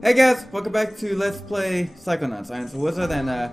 Hey guys, welcome back to Let's Play Psychonauts. I am the wizard and uh,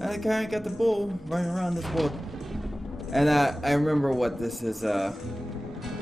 I kinda got the bull running around this world. And uh, I remember what this is uh...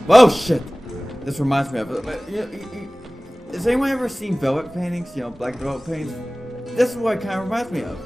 Oh shit! This reminds me of it. But, you, you, you, has anyone ever seen velvet paintings? You know, black velvet paintings? This is what it kinda reminds me of.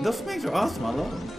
Those paintings are awesome, I love them.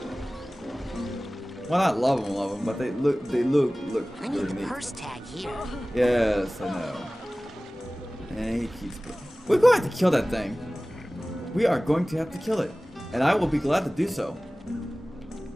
Well, not love them, love them, but they look, they look, look I need the neat. purse tag here. Yes, I know. And he keeps. We're going to have to kill that thing. We are going to have to kill it. And I will be glad to do so.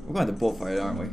We're going to bullfight, aren't we?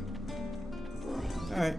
Alright.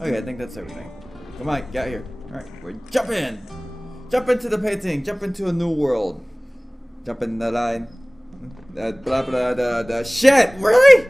Okay, I think that's everything. Come on, get here. Alright, we're jumping! Jump into the painting! Jump into a new world! Jump in the line. Uh, blah blah blah blah. Shit! Really?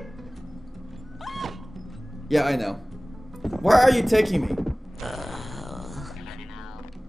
Yeah, I know. Where are you taking me?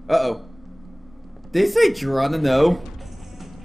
Uh-oh. They say Geronimo. No.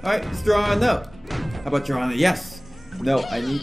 Alright, draw a no. How about Geronimo? Yes. No, I need...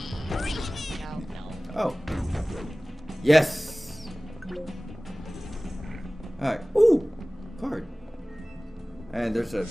Oh. Yes. Alright. Ooh! Card. And there's a...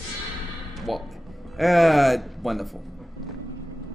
Walk. Ah, wonderful.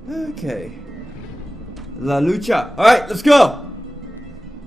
Okay. La Lucha. Alright, let's go!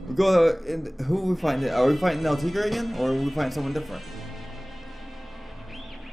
We go in. Who we find? Are we fighting El Tigre again, or are we fighting someone different?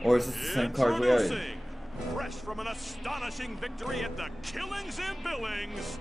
Or is this the same card we already? Introducing, fresh from an astonishing victory at the Killings and Billings,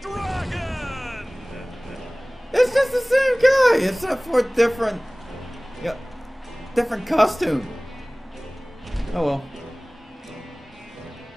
Dragon! It's just the same guy, except for a different, yeah, different costume. Oh well.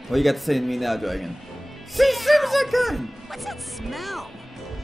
What you got to say to me now, Dragon? See, same as that guy. What's that smell?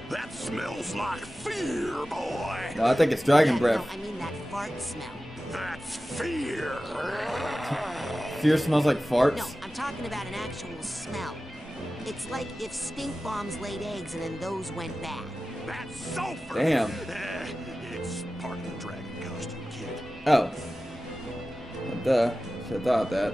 That smells like fear, boy! No, I think it's dragon Yeah, breath. No, I mean that fart smell. That's fear! Fear smells like farts. No, I'm talking about an actual smell. It's like if stink bombs laid eggs and then those went bad. That's sulfur! Damn. Eh, it's part of the dragon costume, kid. Oh. Duh. Should have thought of that.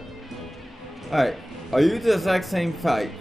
Alright. Are you the exact same fight?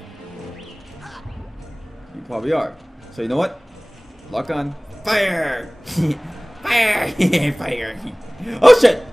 You probably are. So you know what? Lock on. Fire! Fire! Fire! Oh shit!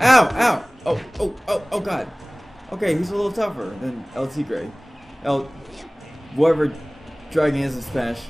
Ow! Ow! Oh, oh, oh, oh god. Okay, he's a little tougher than El Tigre. El... Whatever dragon is in Spanish.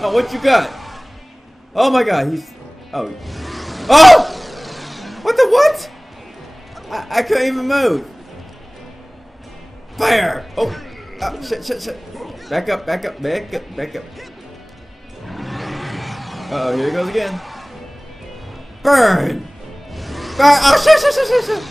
Oh, what you got? Oh my god, he's... Oh. Oh! What the what? I, I couldn't even move. Fire! Oh! oh shit, shit, shit. Back up, back up, back up, back up. Uh oh, here he goes again. Burn! Burn! Oh shit, shit, shit, shit, shit.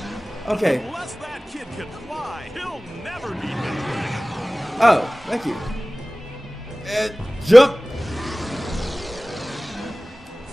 Okay. Unless that kid can fly, he'll never the! Oh, thank you. And jump!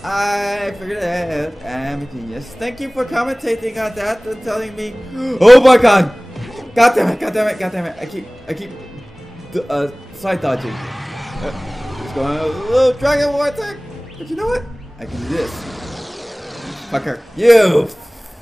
I figured out. I'm a genius. Thank you for commentating on that and telling me. Oh my god! God damn it! God damn it! God damn it! I keep, I keep, d- uh, side dodging. Uh, just going a little dragon war attack. But you know what? I can do this. Fucker! You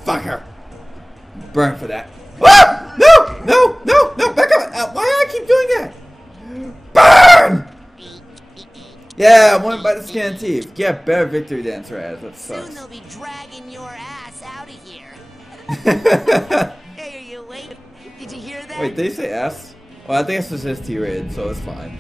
fucker! Burn for that. Ah! No! No! No! No! Back up! Uh, why do I keep doing that? Burn! Yeah, I won by the skin teeth. Get better victory dance, Raz. That sucks. Soon they'll be dragging your ass out of here. Hey, are you awake? Did you hear that? Wait, did he say S? Well, I think it's just his T-rated, so it's fine.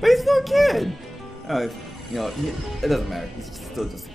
But he's still a kid. Oh, you know, he, it doesn't matter. He's still just.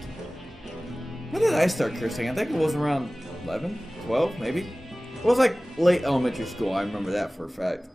When did I start cursing? I think it was around 11, 12, maybe? It was like late elementary school. I remember that for a fact.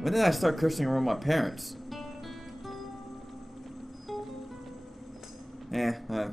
When did I start cursing around my parents? Eh, uh,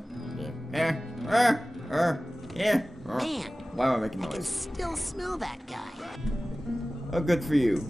yeah, eh, uh, yeah. uh. Man, Why am I making noise? I can noise? still smell that guy. Oh, good for you.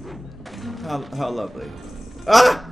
How, how lovely. Ah!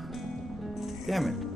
Damn it.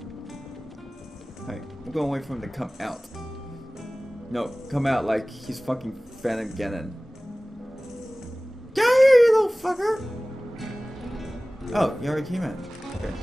I'm going for him to come out. No, come out like he's fucking Phantom Ganon. Get here, you little fucker! Oh, you already came in. Okay.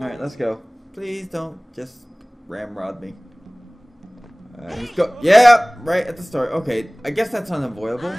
Alright, let's go. Please don't just ramrod me. Uh, let's go. Yeah, right at the start. Okay, I guess that's unavoidable.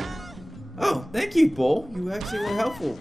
Oh, thank you, Bull. You actually were helpful.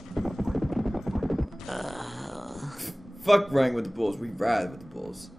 Fuck running with the bulls. We ride with the bulls.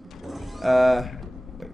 Uh, wait.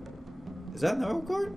Is that an arrow card?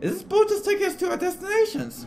Is this boat just taking us to our destinations?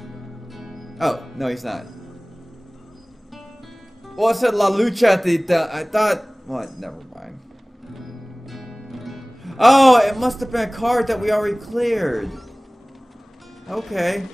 Oh, no, he's not. Well, it said La Lucha at the, the I thought, what, never mind. Oh, it must have been a card that we already cleared. Okay.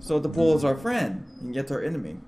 So the bull is our friend, and yet our enemy.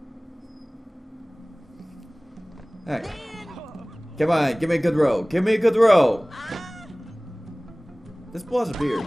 Alright. Come on, give me a good roll. Give me a good roll. This bull has a beard.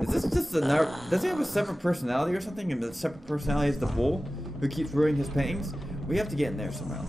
Is this just another... Does he have a separate personality or something? And the separate personality is the bull who keeps ruining his paintings? We have to get in there somehow.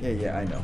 Yeah, yeah, I know.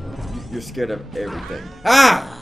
You're scared of everything. Ah!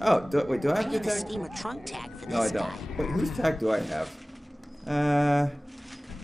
Oh, do, wait, do I have to a tag? steamer trunk tag for this No, I don't. Wait, whose tag do I have? Uh,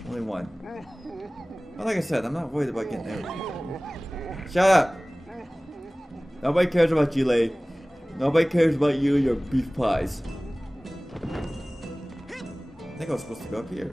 only one. Well, like I said, I'm not worried about getting everything. Shut up! Nobody cares about you, Lay. Nobody cares about you your beef pies. I think I was supposed to go up here.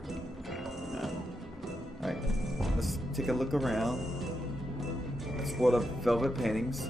Alright, let's take a look around. Explore the velvet paintings.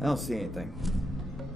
I don't see anything.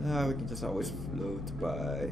Ah, we can just always float by.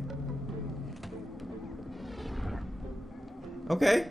Okay.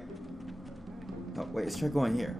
Oh, wait, let's try going here.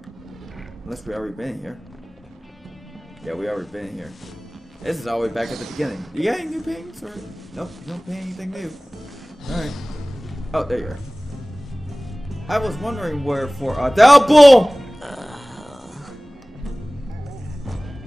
Unless we already been here. Yeah, we already been here. This is all the way back at the beginning. You got any new pings? Or... Nope, don't paint anything new. Alright. Oh, there you are. I was wondering where for uh, that bull!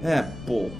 That bull.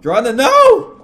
Draw the no!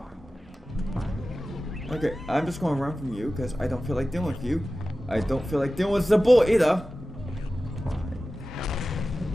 Okay, I'm just going to run from you because I don't feel like dealing with you. I don't feel like dealing with the bull either.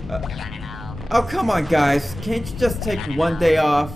Uh, oh, come on, guys. Can't you just take one day off?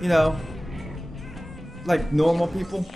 You know, like normal people?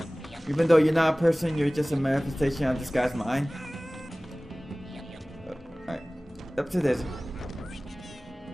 Even though you're not a person, you're just a manifestation of this guy's mind. Uh, Alright, up to this.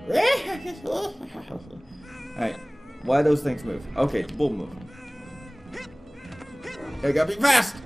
Alright, why those things move? Okay, the bull move. I gotta be fast!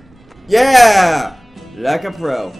Yeah! Like a pro.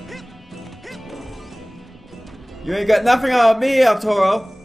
You ain't got nothing on me, El Toro.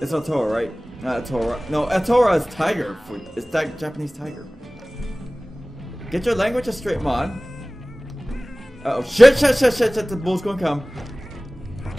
It's El Toro, right? Not El Toro. No, El Toro is tiger. For, it's that Japanese tiger. Get your language straight, Mon. Uh oh, shit, shit, shit, shit, shit, the bull's gonna come.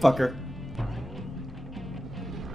Fucker.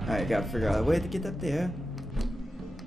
Alright, gotta figure out a way to get up there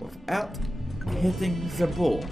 without hitting the bull.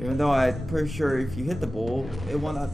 Even though I'm pretty sure if you hit the bull, it will not.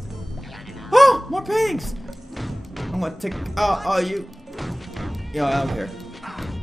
Oh, ah! more paintings! I'm gonna take ah, ah, out all you. You know, I don't care.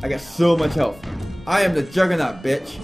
I got so much health. I am the juggernaut, bitch.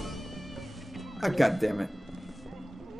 Oh, god damn it.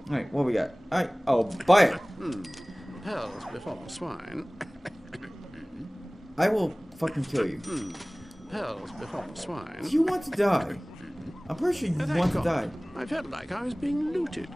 Alright, what we got? Alright, I'll buy it. Hmm, Pearls before swine. I will fucking kill you. Hmm, Pearls before swine. Do you want to die? I'm pretty sure you Thank want to God. die. I felt like I was being looted.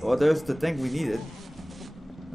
Well, there's the thing we needed.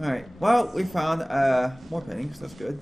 Alright, well, we found uh, more paintings. That's good.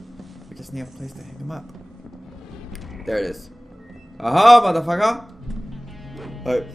We just need a place to hang them up. There it is. Aha, motherfucker! Alright.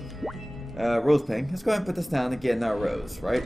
Uh, rose painting. Let's go ahead and put this down and get in our rose, right?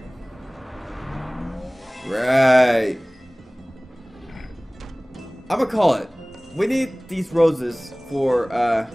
Right. I'm gonna call it. We need these roses for uh,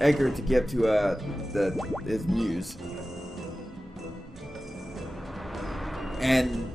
Edgar to give to uh, the his muse. And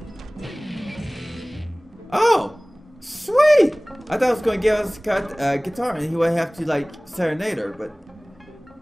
oh, sweet! I thought it was going to give us a cut, uh, guitar, and he would have to like serenade her, but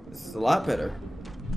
this is a lot better.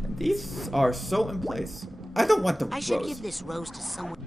And these are so in place. I don't want the I should rose. give this rose to someone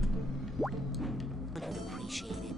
who'd appreciate it.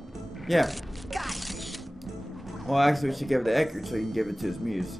Yeah. Well, actually, we should give it to Edgar so he can give it to his muse.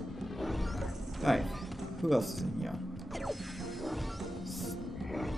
Alright. Who else is in here?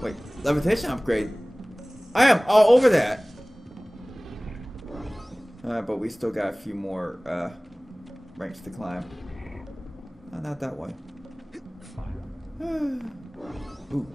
Wait, levitation upgrade. I am all over that. Uh, but we still got a few more uh, ranks to climb. Uh, not that way. Ooh.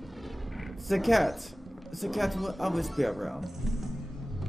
It's a cat. It's a cat will always be around.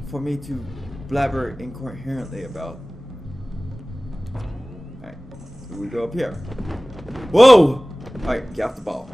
For me to blabber incoherently about. We go up here. Whoa! Alright, get off the ball.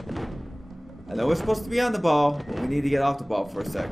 I know we're supposed to be on the ball, but we need to get off the ball for a sec.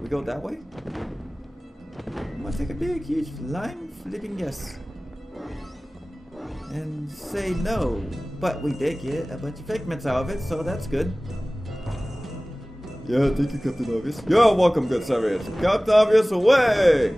We go that way? I'm gonna take a big, huge, flying, flipping guess. And say no. But we did get a bunch of figments out of it, so that's good. Yeah, thank you, Captain Obvious. You're welcome, good Sirius. Captain Obvious, away!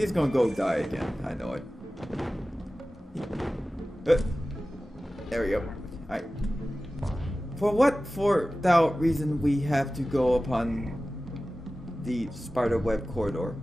He's gonna go die again. I know it. Uh, there we go. Alright. For what for thou reason we have to go upon the spider web corridor?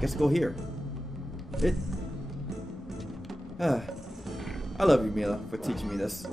Guess go here. It. Ah. I love you, Milla, for teaching me this.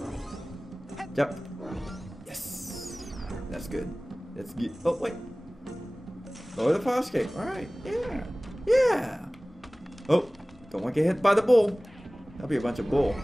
Yep. Yes. That's good. That's good. Oh, wait. Lower the escape. Alright. Yeah. Yeah. Oh. Don't want to get hit by the bull. That'll be a bunch of bull.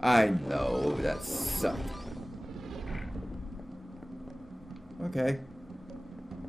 I know. That sucked. Okay.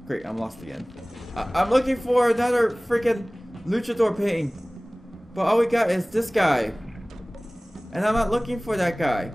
Great. I'm lost again. I I'm looking for another freaking luchador painting. But all we got is this guy. And I'm not looking for that guy.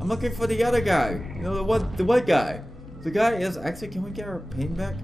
I'm looking for the other guy. You know, the one, the white guy. The guy is actually. Can we get our paint back?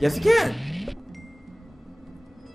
Yes, we can.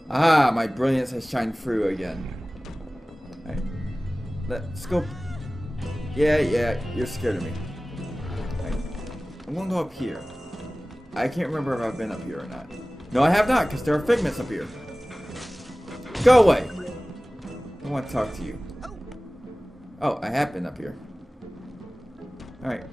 Ah, my brilliance has shined through again. Alright. Let's go. Yeah, yeah, you're scared of me. I'm gonna go up here. I can't remember if I've been up here or not. No, I have not, because there are figments up here. Go away! I want to talk to you. Oh, I have been up here. Alright.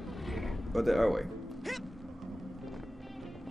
Go the other way.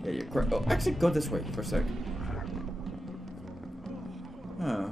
Yeah, you're correct. Oh, actually, go this way for a sec. Huh.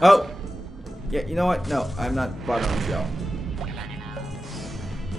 Oh! Yeah, you know what? No, I'm not bothering Joe.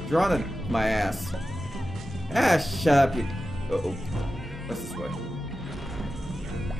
Drawn in my ass. Ah, shut up, you. Uh oh. What's this way?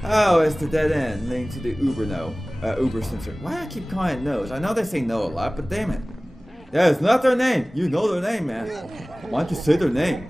Oh, it's the dead end leading to the Uber no. Uh, Uber sensor. Why do I keep calling it nose? I know they say no a lot, but damn it. Yeah, it's not their name. You know their name, man. Why don't you say their name?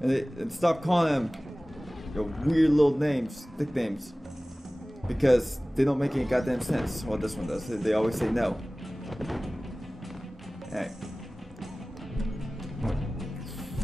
And, it, and stop calling them your weird little names, nicknames. Because they don't make any goddamn sense. Well, this one does. They always say no. Hey.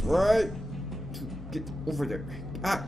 Right to get over there. Ah,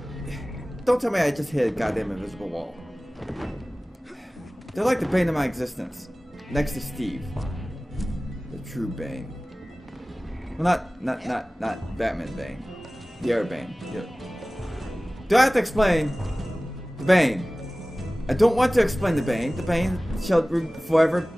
don't tell me I just hit a goddamn invisible wall. They're like the bane of my existence. Next to Steve. The true Bane. Well, not, not, not, not Batman Bane. The other Bane. Yeah. Do I have to explain the Bane? I don't want to explain the Bane. The Bane shall forever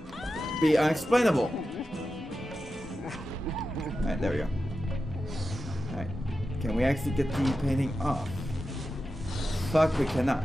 be unexplainable. Alright, there we go. Alright. Can we actually get the painting off? Fuck, we cannot.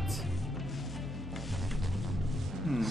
Hmm.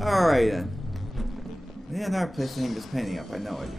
Alright then. Yeah, place name is painting up, I know it.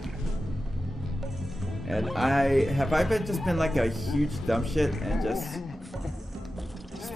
And I have I been just been like a huge dumb shit and just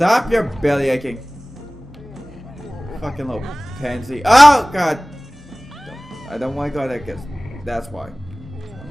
Stop your belly aching. Fucking little pansy. Oh god! I don't want to go that gets that's why.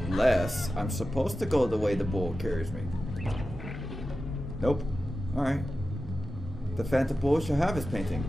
Unless I'm supposed to go the way the bull carries me. Nope. Alright. The Phantom Bull shall have his painting.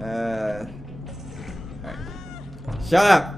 Uh. Alright. Shut up!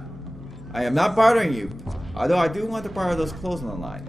I am not bothering you. Although I do want to borrow those clothes on the line.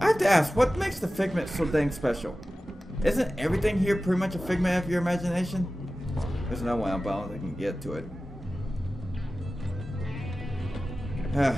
I have to ask, what makes the figment so dang special? Isn't everything here pretty much a figment of your imagination? There's no way I'm bound I can get to it.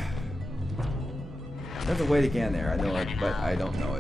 There's a way to get in there, I know it, but I don't know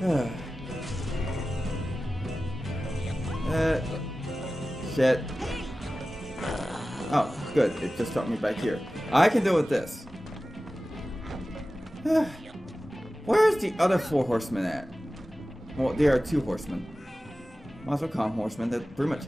it. Uh, shit. Oh, good. It just dropped me back here. I can deal with this. Where's the other four horsemen at? Well, there are two horsemen. Might as well horsemen. That pretty much.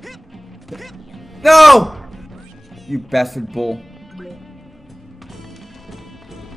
No! You bastard bull.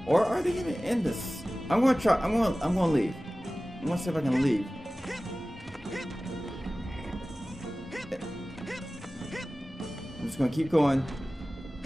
or are they gonna end this? I'm gonna try. I'm gonna. I'm gonna leave. I'm gonna see if I can leave. I'm just gonna keep going.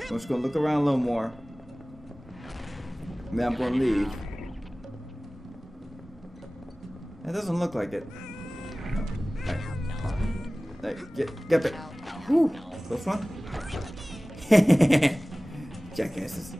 I'm just gonna look around a little more. And then I'm gonna leave. It doesn't look like it. Alright. Alright, get, get back. Whew, close one. Jackasses.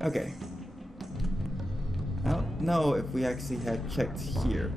Okay. Know if we actually had checked here.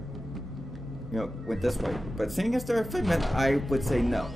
You know, went this way. But seeing as they're a figment, I would say no.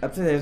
To there.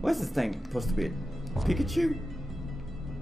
What's this thing supposed to be? Pikachu?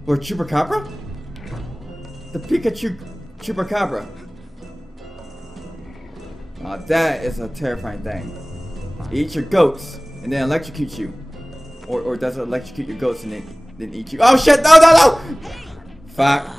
Or Chupacabra? The Pikachu Chupacabra. Now that is a terrifying thing. Eat your goats and then electrocute you. Or, or does it electrocute your goats and then, then eat you? Oh shit! No, no, no! Fuck.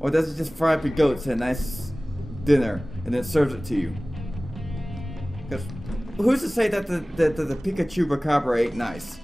Or does it just fry up your goats and a nice dinner and then serves it to you? Because who's to say that the, the, the, the Pikachu Bacabra ain't nice?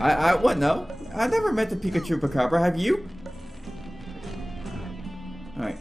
I, I, what, no? I never met the Pikachu Bacabra, have you? Alright.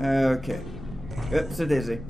Okay. Oops, a daisy.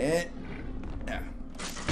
Yeah.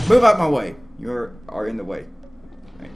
Move out my way. You are in the way. Right.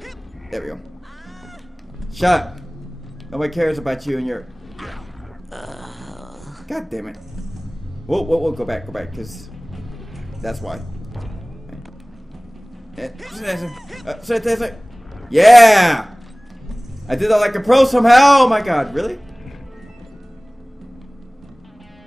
There we go. Shut up. Nobody cares about you and your... God damn it. Whoa, whoa, whoa, go back, go back, because that's why. Yeah! I did that like a pro somehow! Oh my god, really?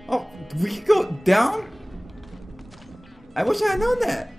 Oh, we could go down? I wish I had known that.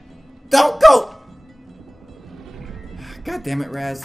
Don't go! God damn it, Raz.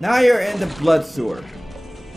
Now you're in the blood sewer.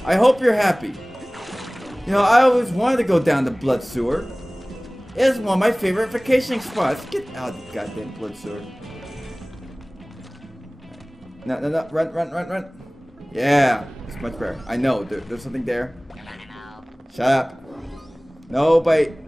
I hope you're happy. You know, I always wanted to go down the blood sewer. It's one of my favorite vacation spots. Get out of the goddamn blood sewer. No, no, no. Run, run, run, run. Yeah, it's much better. I know. There, there's something there. Shut up. No, bite.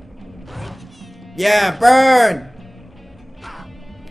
Yeah, burn!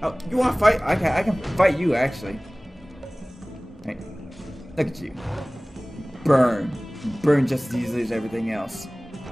Oh, you want to fight? I can. I can fight you actually. Hey, look at you. Burn, burn just as easily as everything else,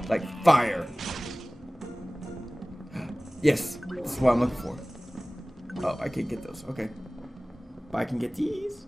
like fire. Yes, this is what I'm looking for. Oh, I can't get those. Okay, but I can get these.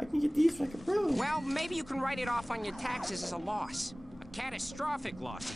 I can get these like a pro. Well, maybe you can write it off on your taxes as a loss. A catastrophic loss.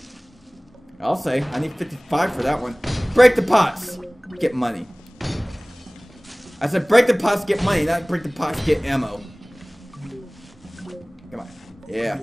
I'll say. I need 55 for that one. Break the pots. Get money. I said break the pots, get money, not break the pots, get ammo. Come on. Yeah.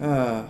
Uh.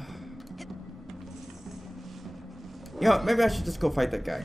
You know, maybe I should just go fight that guy.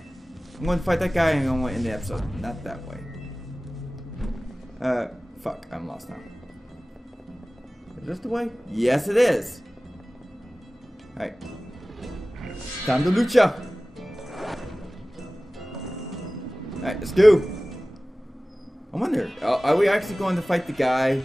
I'm going to fight that guy and I'm going to end the episode. Not that way. Uh, fuck. I'm lost now. Is this the way? Yes, it is. Alright. Time to lucha. Alright, let's go. I wonder, are, are we actually going to fight the guy,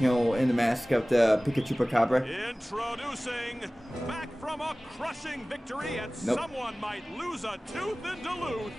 you know, in the mask of the Pikachu Chupacabra? Introducing, back from a crushing victory, and Nope. someone might lose a tooth in Duluth.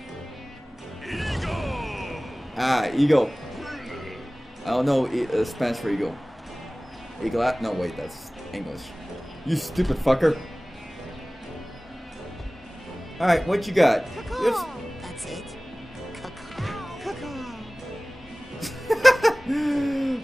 Eagle! Ah, Eagle. I don't know uh, Spanish for Eagle. Eagle? No, wait, that's English. You stupid fucker. Alright, what you got? Yes. That's it.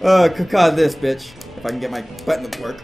uh, caca this, bitch. If I can get my button to work.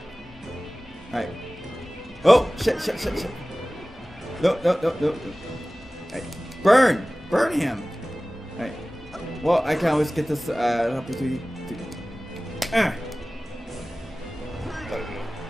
Alright. Oh, shit, shit, shit, shit. No, no, no, no. no. Alright. Burn! Burn him! Alright. Well, I can always get this uh, opportunity to... Ah!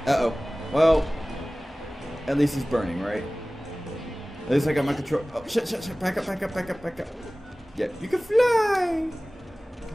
Uh-oh. Well, at least he's burning, right? At least I got my control. Oh, shit, shit, shit. Back up, back up, back up, back up. Yeah, you can fly!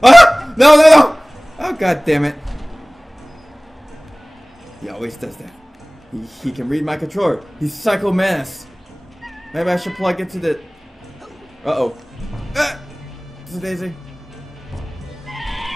Ah! No, no, no! Oh, god damn it. He always does that. He, he can read my controller. He's Psycho Menace. Maybe I should plug into the... Uh-oh. Ah! This is Daisy.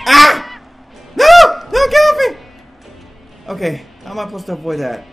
Ah! No! No, get off me! Okay, how am I supposed to avoid that?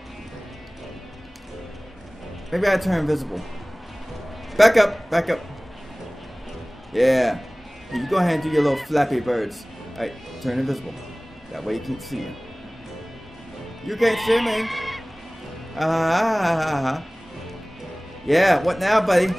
Maybe I turn invisible. Back up, back up. Yeah. You go ahead and do your little flappy birds. Alright, turn invisible. That way you can't see me. You can't see me. Ah. Yeah, what now, buddy?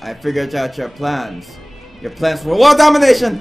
I figured out your plans. Your plans for world domination!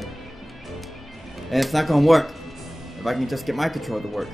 And it's not gonna work. If I can just get my control to work.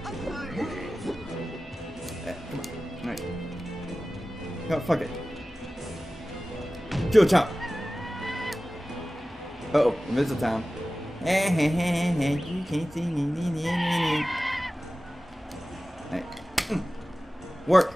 Fuck it. Jewel chop! Uh oh, Invisible Town. you can't see me. Hey. Mm. Work.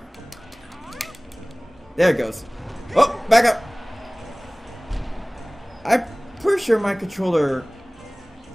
There it goes. Oh, back up. I'm pretty sure my controller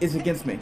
is against me.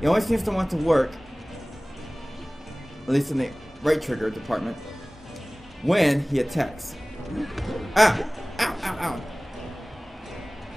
He always seems to want to work, at least in the right trigger department, when he attacks. Ow! Ow, ow, ow.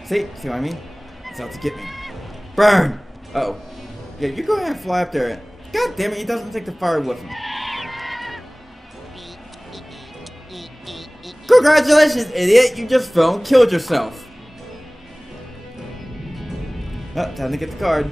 See? See what I mean? It's out to get me. Burn! Uh oh. Yeah, you go ahead and fly up there. God damn it, he doesn't take the fire with him. Congratulations, idiot! You just fell and killed yourself. Oh, time to get the card.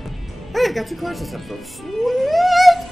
Hey, I got two cards this episode. Sweet!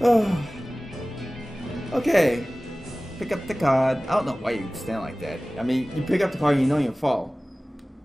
Oh. Okay. Pick up the card. I don't know why you stand like that. I mean, you pick up the card, you know you fall.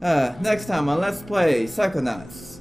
Uh, next time on Let's Play Psychonauts.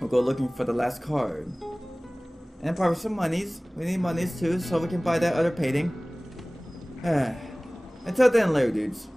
We'll go looking for the last card. And probably some monies. We need monies too, so we can buy that other painting. Uh, until then, later, dudes.